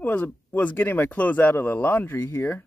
was was getting my clothes out of the laundry here.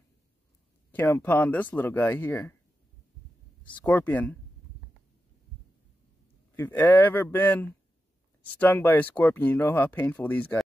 Came upon this little guy here. Scorpion. If you've ever been stung by a scorpion, you know how painful these guys